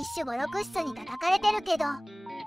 ビッシュボロクッソに叩かれてるけど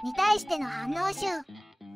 に対しての反応集。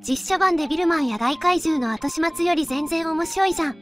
実写版デビルマンや大怪獣の後始末より全然面白いじゃん。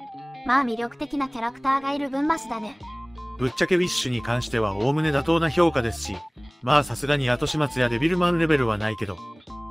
まあ魅力的なキャラクターがいる分マシだね。ぶっちゃけウィッシュに関してはおおむね妥当な評価ですし、まあさすがに後始末やデビルマンレベルはないけど、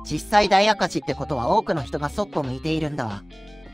実際大赤字ってことは多くの人がそっぽ向いているんだわ。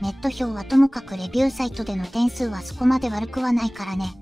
ネット評はともかくレビューサイトでの点数はそこまで悪くはないからね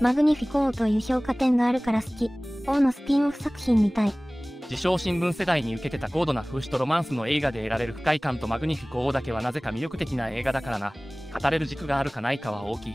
マグニフィコ王という評価点があるから好き。王のスピンオフ作品みたい。自称新聞世代に受けてた高度な風刺とロマンスの映画で得られる不快感とマグニフィコ王だけはなぜか魅力的な映画だからな語れる軸があるかないかは大きい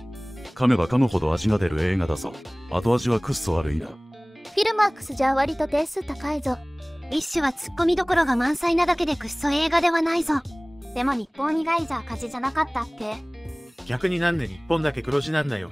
噛めば噛むほど味が出る映画だぞ。後味はくっそ悪いな。フィルマークスじゃ割と点数高いぞウィッシュはツッコミどころが満載なだけでくっそ映画ではないぞでも日本以外じゃ赤字じゃなかったっけ逆になんで日本だけ黒字なんだよ。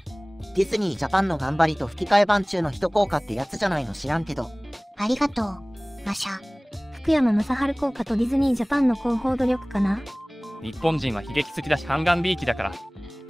ディズニージャパンの頑張りと吹き替え版中の人効果ってやつじゃないの知らんけど。ありがとう。マシャ。福山雅治効果とディズニージャパンの広報努力かな？日本人は悲劇好きだし半眼ビーキだから。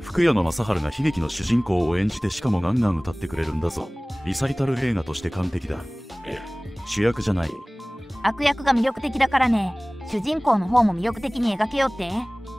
福山雅治が悲劇の主人公を演じてしかもガンガン歌ってくれるんだぞ。リサイタル映画として完璧だ。主役じゃない。悪役が魅力的だからね。主人公の方も魅力的に描けようって。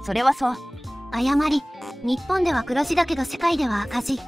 それはそう。誤り。日本では黒字だけど世界では赤字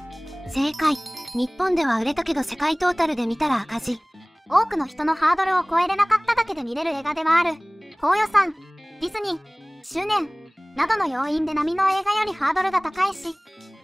正解。日本では売れたけど世界トータルで見たら赤字。多くの人のハードルを超えれなかっただけで見れる映画ではある。高予算ディズニー執念などの要因で波の映画よりハードルが高いし。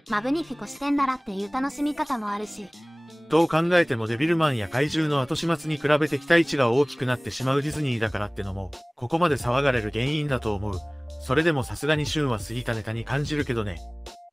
マグニフィコしてんだらっていう楽しみ方もあるし。どう考えてもデビルマンや怪獣の後始末に比べて期待値が大きくなってしまうディズニーだからってのも、ここまで騒がれる原因だと思う。それでもさすがに旬は過ぎたネタに感じるけどね。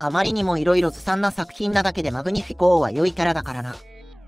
あまりにも色々ずさんな作品なだけでマグニフィコ王は良いキャラだからな。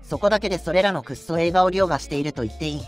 そこだけでそれらのクッソ映画を凌駕していると言っていい。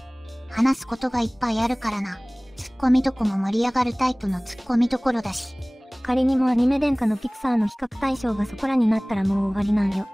話すことがいっぱいあるからなツッコミどこも盛り上がるタイプのツッコミどころだし仮にもアニメ殿下のピクサーの比較対象がそこらになったらもう終わりなんよ。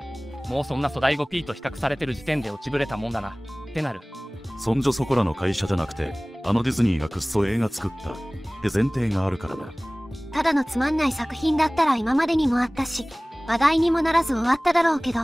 もうそんな粗大 5P と比較されてる時点で落ちぶれたもんだなってなるそんじょそこらの会社じゃなくて、あのディズニーがくっそ映画作った。って前提があるからな。ただのつまんない作品だったら今までにもあったし話題にもならず終わっただろうけど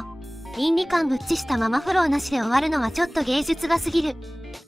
倫理観ぶっちしたままフォローなしで終わるのはちょっと芸術が過ぎる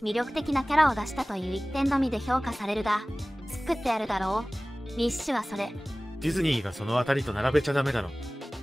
魅力的なキャラを出したという一点のみで評価されるが作ってやるだろうミッシュはそれディズニーがそのあたりと並べちゃダメだろ。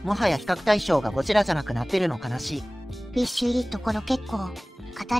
もはや比較対象がゴジラじゃなくなってるの悲しい。ウィッシュいいところ結構語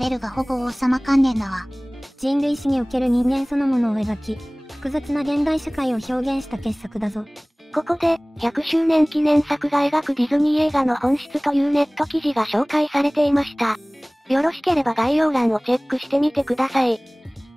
れるがほぼ王様関連だわ人類史における人間そのものを描き、複雑な現代社会を表現した傑作だぞ。ここで、100周年記念作が描くディズニー映画の本質というネット記事が紹介されていました。よろしければ概要欄をチェックしてみてください。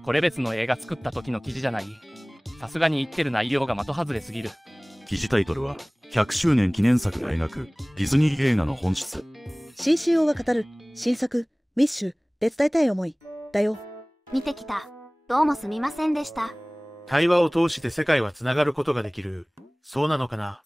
これ別の映画作った時の記事じゃないさすがに言ってる内容が的外れすぎる記事タイトルは、100周年記念作が描くディズニー映画の本質。CCO が語る新作ミッシュで伝えたい思いだよ見てきたどうもすみませんでした対話を通して世界は繋がることができる。そうなのかな？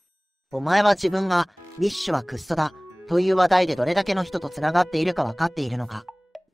お前は自分が、ウィッシュはクッソだ、という話題でどれだけの人と繋がっているか分かっているのか。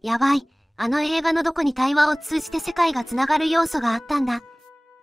やばい。あの映画のどこに対話を通じて世界がつながる要素があったんだ。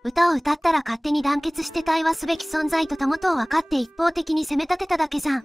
歌を歌ったら勝手に団結して対話すべき存在とたもとを分かって一方的に攻め立てただけじゃん。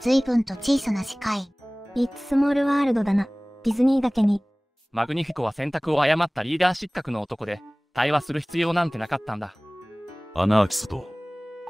随分と小さな世界イッツスモールワールドだな。ディズニーだけに。マグニフィコは選択を誤ったリーダー失格の男で対話する必要なんてなかったんだアナーキスト。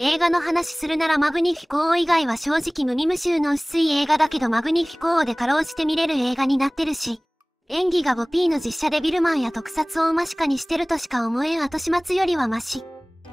映画の話するならマグニフィコ王以外は正直無味無臭の薄い映画だけどマグニフィコ王でかろうじて見れる映画になってるし。演技が 5P の実写でビルマンや特撮を馬しかにしてるとしか思えん後始末よりはマシ。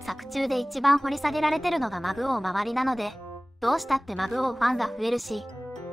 作中で一番掘り下げられてるのがマグ王周りなのでどうしたってマグ王ファンが増えるし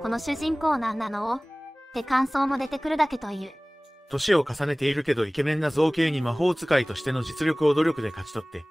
この主人公なんなの？って感想も出てくるだけという年を重ねているけどイケメンな造形に魔法使いとしての実力を努力で勝ち取って。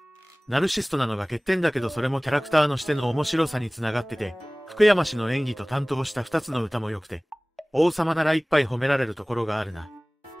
ナルシストなのが欠点だけどそれもキャラクターのしての面白さにつながってて、福山氏の演技と担当した二つの歌も良くて、王様ならいっぱい褒められるところがあるな。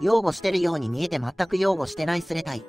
擁護してるように見えて全く擁護してないスレタイ。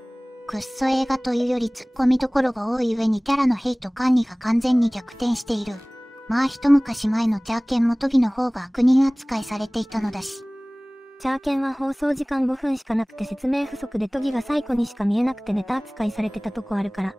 くっそ映画というよりツッコミどころが多い上にキャラのヘイト管理が完全に逆転している。まあ一昔前のジャーケンもトギの方が悪人扱いされていたのだし。チャーケンは放送時間5分しかなくて説明不足でトギが最古にしか見えなくてネタ扱いされてたとこあるから。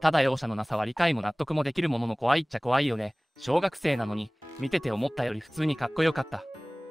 ただ容赦のなさは理解も納得もできるものの怖いっちゃ怖いよね小学生なのに見てて思ったより普通にかっこよかった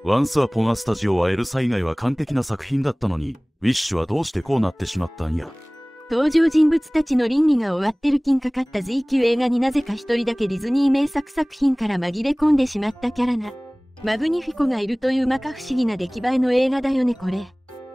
Once Upon a Studio はエルサ以外は完璧な作品だったのに、ウィッシュはどうしてこうなってしまったんや。登場人物たちの倫理が終わってる金かかった Z 級映画になぜか一人だけディズニー名作作品から紛れ込んでしまったキャラな。マグニフィコがいるという摩訶不思議な出来栄えの映画だよねこれ。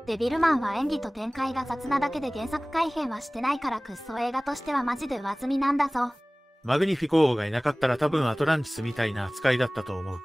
デビルマンは演技と展開が雑なだけで原作改編はしてないからクッソ映画としてはマジで上積みなんだぞ。マグニフィコ王がいなかったら多分アトランティスみたいな扱いだったと思う。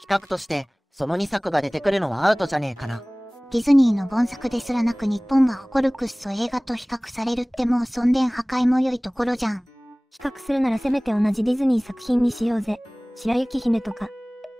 比較として、その2作が出てくるのはアウトじゃねえかな。ディズニーの本作ですらなく日本が誇るクッソ映画と比較されるってもう尊厳破壊も良いところじゃん。比較するならせめて同じディズニー作品にしようぜ。白雪姫とか。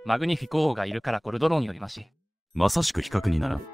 マグニフィコ王がいるからコルドローンよりまし。まさしく比較にならん。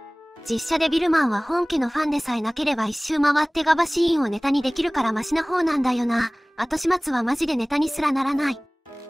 実写でビルマンは本家のファンでさえなければ一周回ってガバシーンをネタにできるからマシな方なんだよな。後始末はマジでネタにすらならない。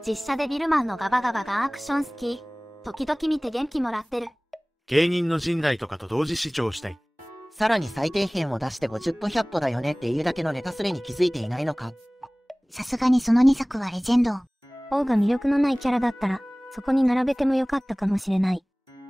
実写でビルマンのガバガバがアクション好き。時々見て元気もらってる。芸人の陣内とかと同時視聴したい。さらに最低限を出して50歩100歩だよねっていうだけのネタすれに気づいていないのか。さすがにその2作はレジェンド。王が魅力のないキャラだったら、そこに並べてもよかったかもしれない。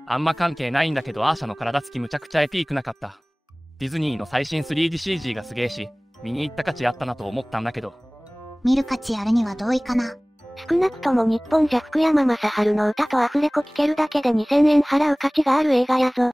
あんま関係ないんだけどアーシャの体つきむちゃくちゃエピークなかった。ディズニーの最新 3DCG がすげえし、見に行った価値あったなと思ったんだけど。見る価値あるには同意かな。少なくとも日本じゃ福山雅治の歌とアフレコ聴けるだけで2000円払う価値がある映画やぞ。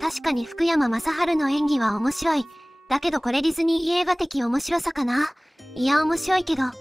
確かに福山雅治の演技は面白い。だけどこれディズニー映画的面白さかないや面白いけど。ん？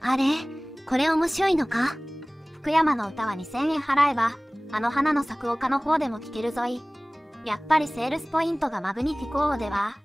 あれ？これ面白いのか？福山の歌は2000円払えば、あの花の作岡の方でも聴けるぞい。やっぱりセールスポイントがマグニフィコ王では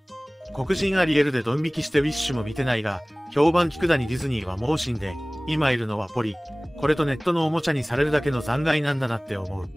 黒人アリエルでドン引きしてウィッシュも見てないが、評判聞くだにディズニーは盲信で、今いるのはポリ。これとネットのおもちゃにされるだけの残骸なんだなって思う。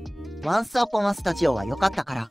ワンスアポンアスタジオは良かったから。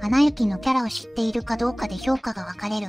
花雪のキャラを知っているかどうかで評価が分かれる。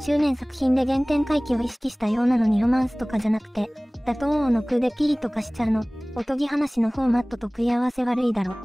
周年作品で原点回帰を意識したようなのにロマンスとかじゃなくて、打倒王の空でピリとかしちゃうの、おとぎ話のフォーマットと食い合わせ悪いだろ。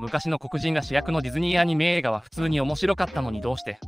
昔の黒人が主役のディズニーアニメ映画は普通に面白かったのにどうして？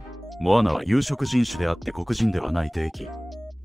モアナは有色人種であって黒人ではない定義。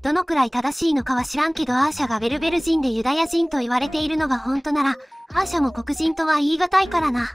どのくらい正しいのかは知らんけどアーシャがベルベル人でユダヤ人と言われているのが本当なら、アーシャも黒人とは言い難いからな。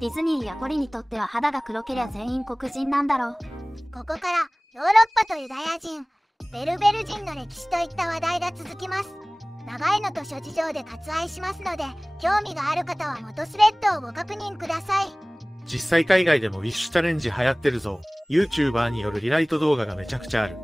ディズニーやポリにとっては肌が黒けりゃ全員黒人なんだろう。ここからヨーロッパとユダヤ人、ベルベル人の歴史といった話題が続きます。長いのと諸事情で割愛しますので、興味がある方は元スレッドをご確認ください。実際海外でもウィッシュチャレンジ流行ってるぞ。YouTuber によるリライト動画がめちゃくちゃある。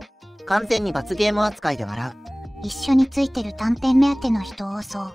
完全に罰ゲーム扱いで笑う。一緒についてる短編目当ての人多そう。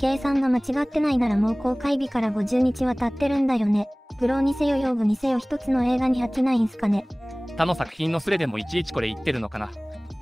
計算が間違ってないならもう公開日から50日は経ってるんだよね。プロにせよ用具にせよ一つの映画に飽きないんすかね。他の作品のスレでもいちいちこれ言ってるのかな。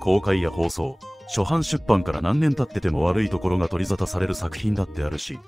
公開や放送、初版出版から何年経ってても悪いところが取り沙汰される作品だってあるし。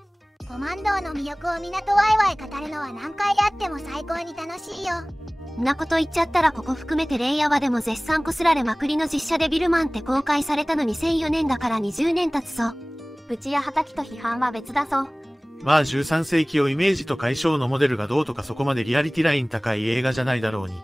コマンドーの魅力を港ワイワイ語るのは何回やっても最高に楽しいよ。んなこと言っちゃったらここ含めてレイヤーはでも絶賛こすられまくりの実写でビルマンって公開されたの2004年だから20年経つぞ。愚痴や畑と批判は別だぞ。まあ13世紀をイメージと解消のモデルがどうとかそこまでリアリティライン高い映画じゃないだろうに。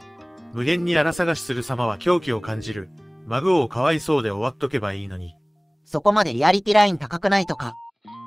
無限に荒探しする様は狂気を感じる。マグ王かわいそうで終わっとけばいいのに。そこまでリアリティライン高くないとか。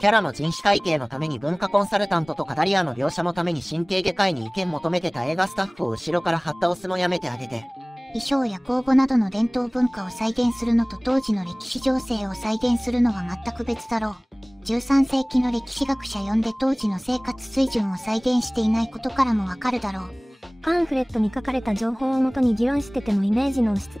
キャラの人種体系のために文化コンサルタントとかダリアの描写のために神経外科医に意見求めてた映画スタッフを後ろからはった押すのやめてあげて。衣装や公募などの伝統文化を再現するのと当時の歴史情勢を再現するのは全く別だろう。13世紀の歴史学者呼んで当時の生活水準を再現していないことからもわかるだろう。パンフレットに書かれた情報をもとに議論しててもイメージの押し付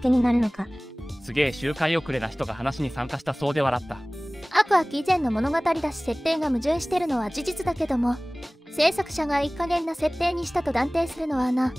けになるのか。すげえ周回遅れな人が話に参加したそうで笑った。悪は以前の物語だし設定が矛盾してるのは事実だけども制作者がいい加減な設定にしたと断定するのはな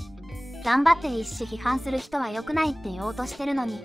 頑張って一種批判する人は良くないって言おうとしてるのに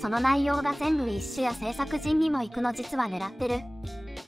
その内容が全部一種や制作陣にも行くの実は狙ってる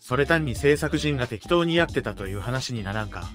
それ単に制作陣が適当にやってたという話にならんか。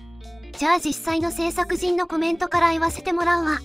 じゃあ実際の制作陣のコメントから言わせてもらうわ。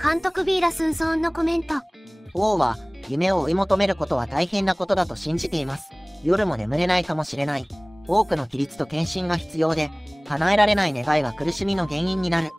監督ビーラスンソーンのコメント。王は夢を追い求めることは大変なことだと信じています。夜も眠れないかもしれない。多くの規律と献身が必要で、叶えられない願いが苦しみの原因になる。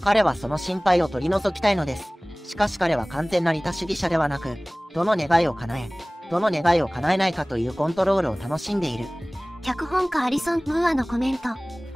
彼はその心配を取り除きたいのです。しかし彼は完全な利他主義者ではなく、どの願いを叶え、どの願いを叶えないかというコントロールを楽しんでいる。脚本家アリソン・ムーアのコメント。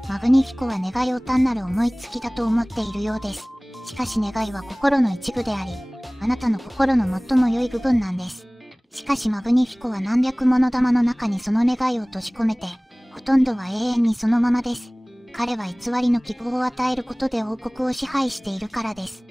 マグニフィコは願いを単なる思いつきだと思っているようです。しかし願いは心の一部であり、あなたの心の最も良い部分なんです。しかしマグニフィコは何百もの玉の中にその願いを閉じ込めて、ほとんどは永遠にそのままです。彼は偽りの希望を与えることで王国を支配しているからです。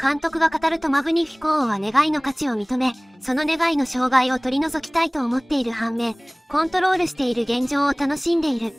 監督が語るとマグニフィコ王は願いの価値を認め、その願いの障害を取り除きたいと思っている反面、コントロールしている現状を楽しんでいる。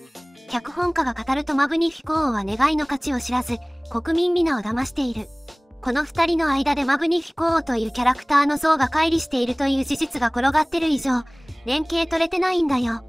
脚本家が語るとマグニフィコ王は願いの価値を知らず、国民皆を騙している。この二人の間でマグニフィコ王というキャラクターの像が乖離しているという事実が転がってる以上、連携取れてないんだよ。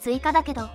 追加だけど、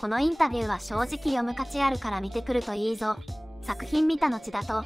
このインタビューは正直読む価値あるから見てくるといいぞ。作品見た後だと、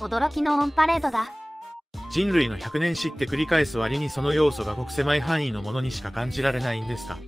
驚きのオンパレードだ。人類の100年史って繰り返す割にその要素がごく狭い範囲のものにしか感じられないんですか？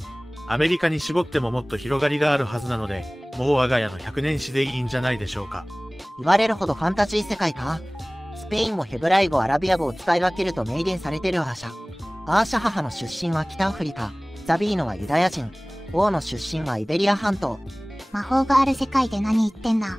アメリカに絞ってももっと広がりがあるはずなので、もう我が家の100年史でいいんじゃないでしょうか。言われるほどファンタジー世界か？スペイン語、ヘブライ語、アラビア語を使い分けると明言されてるアーシャ。アーシャ母の出身は北アフリカ、ザビーノはユダヤ人、王の出身はイベリア半島。魔法がある世界で何言ってんだ。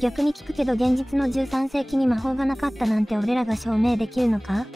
逆に聞くけど現実の13世紀に魔法がなかったなんて俺らが証明できるのか？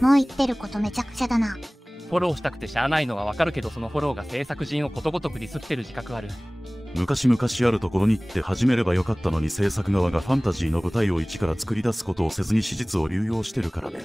もう言ってることめちゃくちゃだな。フォローしたくてしゃあないのはわかるけどそのフォローが制作陣をことごとくディスってる自覚ある。昔々あるところに行って始めればよかったのに制作側がファンタジーの舞台を一から作り出すことをせずに史実を流用してるからね。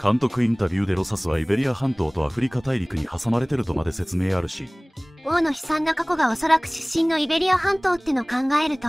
監督インタビューでロサスはイベリア半島とアフリカ大陸に挟まれてるとまで説明あるし。王の悲惨な過去がおそらく出身のイベリア半島っての考えると、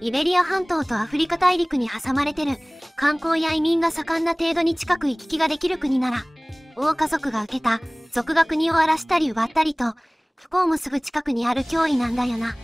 イベリア半島とアフリカ大陸に挟まれてる、観光や移民が盛んな程度に近く行き来ができる国なら、王家族が受けた、族が国を荒らしたり奪ったりと、不幸もすぐ近くにある脅威なんだよな。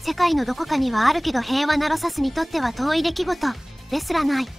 世界のどこかにはあるけど平和なロサスにとっては遠い出来事、ですらない。フ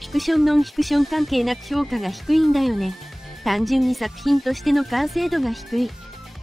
ィクションノンフィクション関係なく評価が低いんだよね。単純に作品としての完成度が低い。フ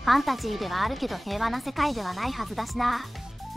ァンタジーではあるけど平和な世界ではないはずだしな。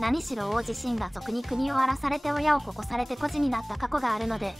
何しろ王自身が俗に国を荒らされて親をここされて孤児になった過去があるので、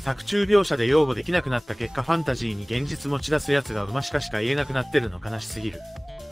作中描写で擁護できなくなった結果ファンタジーに現実持ち出す奴が馬しかしか言えなくなってるの悲しすぎる。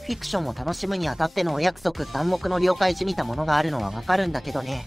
フィクションを楽しむにあたってのお約束暗黙の了解じみたものがあるのはわかるんだけどね。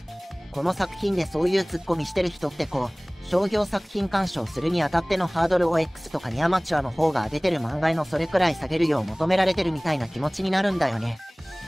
この作品でそういうツッコミしてる人ってこう、商業作品鑑賞するにあたってのハードルを X とかにアマチュアの方が出てる漫画へのそれくらい下げるよう求められてるみたいな気持ちになるんだよね。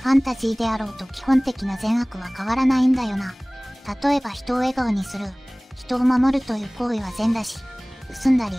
ファンタジーであろうと基本的な善悪は変わらないんだよな。例えば人を笑顔にする、人を守るという行為は善だし、盗んだり、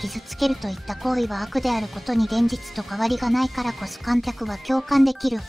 傷つけるといった行為は悪であることに現実と変わりがないからこそ観客は共感できる。フ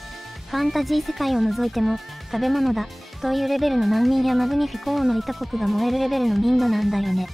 ァンタジー世界を除いても、食べ物だ、というレベルの難民やマグニフィコ王のいた国が燃えるレベルの民度なんだよね。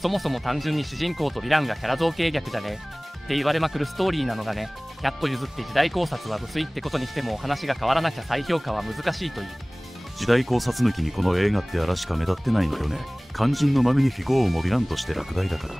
そもそも単純に主人公とヴィランがキャラ造形逆じゃねって言われまくるストーリーなのがね、100歩譲って時代考察は無粋ってことにしてもお話が変わらなきゃ再評価は難しいという。時代考察抜きにこの映画ってあらしか目立ってないのよね。肝心のマグニフィコ王もヴィランとして落第だから。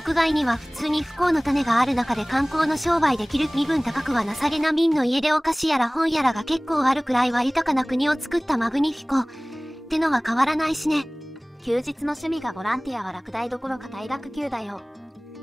国外には普通に不幸の種がある中で観光の商売できる身分高くは情けな民の家でお菓子やら本やらが結構あるくらいは豊かな国を作ったマグニフィコ。ってのは変わらないしね。休日の趣味がボランティアは落第どころか大学級だよ。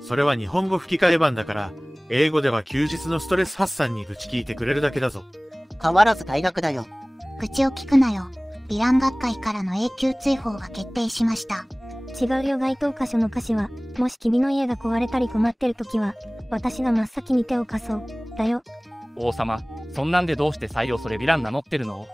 それは日本語吹き替え版だから、英語では休日のストレス発散に愚痴聞いてくれるだけだぞ。変わらず退学だよ。愚痴を聞くなよ。ヴィラン学会からの永久追放が決定しました。違うよ該当箇所の歌詞は、もし君の家が壊れたり困ってる時は、私が真っ先に手を貸そう。だよ。王様、そんなんでどうして採用それヴィラン名乗ってるの？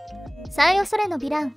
採用それのヴィラン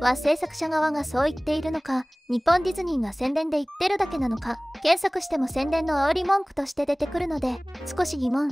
は制作者側がそう言っているのか、日本ディズニーが宣伝で言ってるだけなのか、検索しても宣伝の煽り文句として出てくるので、少し疑問。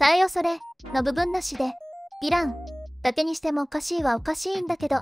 採用それの部分なしで、ヴィランだけにしてもおかしいはおかしいんだけど、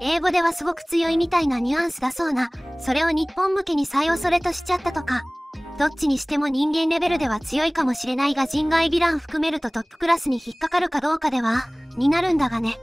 英語ではすごく強いみたいなニュアンスだそうな。それを日本向けに採用それとしちゃったとか。どっちにしても人間レベルでは強いかもしれないが人外ヴィラン含めるとトップクラスに引っかかるかどうかでは、になるんだがね。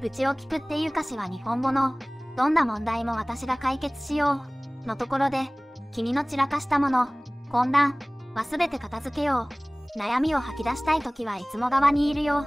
愚痴を聞くっていう歌詞は日本語の、どんな問題も私が解決しよう、のところで、君の散らかしたもの、混乱は全て片付けよう。悩みを吐き出したい時はいつも側にいるよ。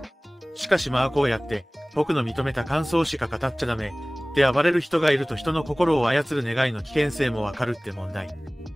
しかしまあこうやって、僕の認めた感想しか語っちゃダメ。って暴れる人がいると人の心を操る願いの危険性もわかるって問題。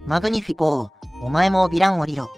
マグニフィコ王、お前もヴィラン降りろ。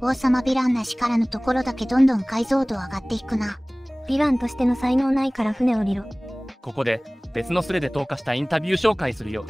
王様ヴィランなしからぬところだけどんどん解像度上がっていくな。ヴィランとしての才能ないから船降りろ。ここで、別のスレで投下したインタビュー紹介するよ。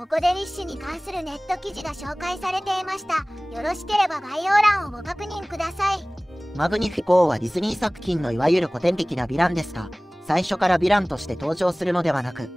ここでウィッシュに関するネット記事が紹介されていましたよろしければ概要欄をご確認くださいマグニフィコーはディズニー作品のいわゆる古典的なヴィランですが、最初からヴィランとして登場するのではなく、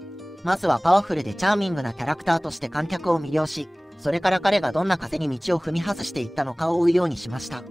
まずはパワフルでチャーミングなキャラクターとして観客を魅了し、それから彼がどんな風に道を踏み外していったのかを追うようにしました。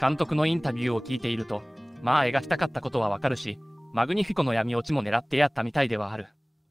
監督のインタビューを聞いていると、まあ描きたかったことはわかるし、マグニフィコの闇落ちも狙ってやったみたいではある。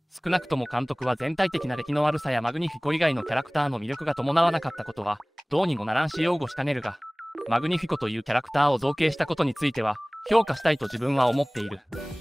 少なくとも監督は全体的な出来の悪さやマグニフィコ以外のキャラクターの魅力が伴わなかったことは、どうにもならんし擁護しかねるが、マグニフィコというキャラクターを造形したことについては、評価したいと自分は思っている。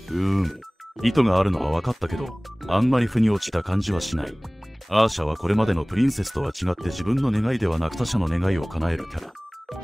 うーん。意図があるのは分かったけど、あんまり腑に落ちた感じはしない。アーシャはこれまでのプリンセスとは違って自分の願いではなく他者の願いを叶えるキャラ。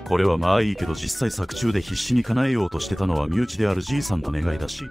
これはまあいいけど実際作中で必死に叶えようとしてたのは身内であるじいさんの願いだし。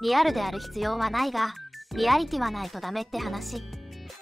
リアルである必要はないが、リアリティはないとダメって話。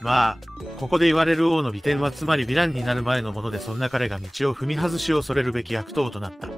まあ、ここで言われる王の美点はつまりヴィランになる前のものでそんな彼が道を踏み外しを恐れるべき悪党となった。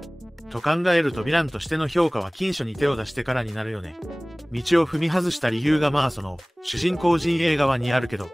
と考えるとヴィランとしての評価は禁書に手を出してからになるよね。道を踏み外した理由がまあその、主人公陣営側にあるけど。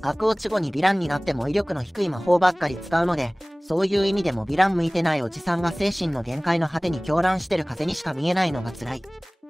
悪落ち後にヴィランになっても威力の低い魔法ばっかり使うので、そういう意味でもヴィラン向いてないおじさんが精神の限界の果てに狂乱してる風にしか見えないのが辛い。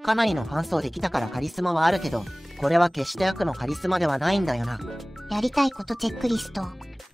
かなりのファン層できたからカリスマはあるけど、これは決して悪のカリスマではないんだよな。やりたいことチェックリスト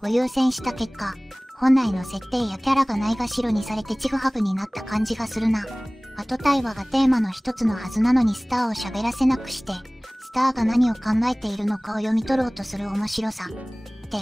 を優先した結果、本来の設定やキャラがないがしろにされてちぐはぐになった感じがするな。後対話がテーマの一つのはずなのにスターを喋らせなくして、スターが何を考えているのかを読み取ろうとする面白さ。って、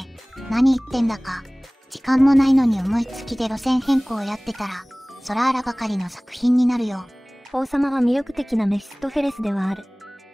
何言ってんだか。時間もないのに思いつきで路線変更をやってたら、空あらばかりの作品になるよ。王様は魅力的なメフィストフェレスではある。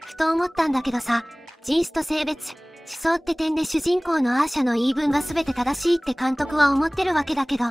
ふと思ったんだけどさ、人種と性別、思想って点で主人公のアーシャの言い分が全て正しいって監督は思ってるわけだけど、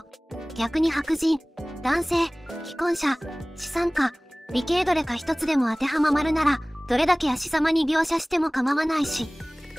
逆に白人、男性、既婚者、資産家、理系どれか一つでも当てはまるなら、どれだけ足様に描写しても構わないし、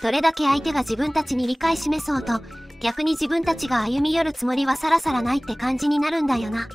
どれだけ相手が自分たちに理解示そうと、逆に自分たちが歩み寄るつもりはさらさらないって感じになるんだよな。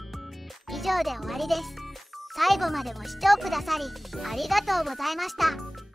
以上で終わりです最後までご視聴くださりありがとうございました。